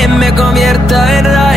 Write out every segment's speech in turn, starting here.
que me convierta en rayos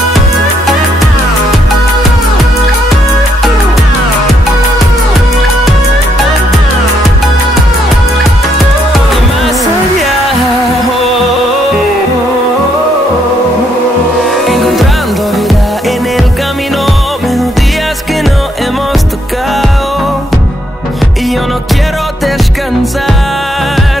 no quiero descansar.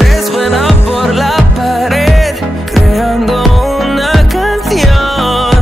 Resuena por la pared creando una canción.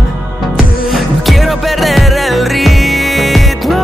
No quiero perder el ritmo.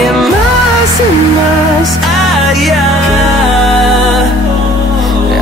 Y más y más allá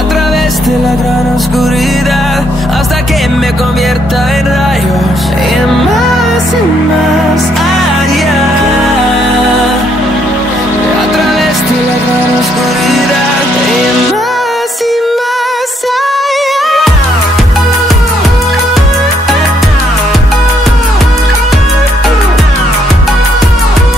a través de la gran oscuridad hasta que me convierta en rayos. Y más y más allá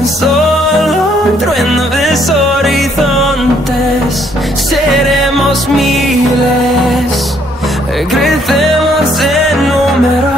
en solo truenos horizontes, seremos miles, crecemos en número,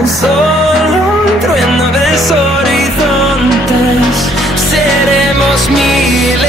en solo truenos horizontes, seremos miles.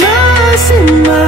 Yo sin más.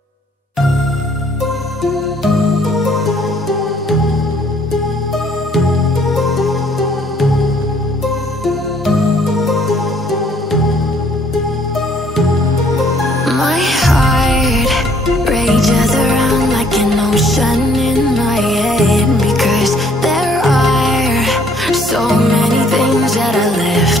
that I left.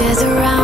Just around.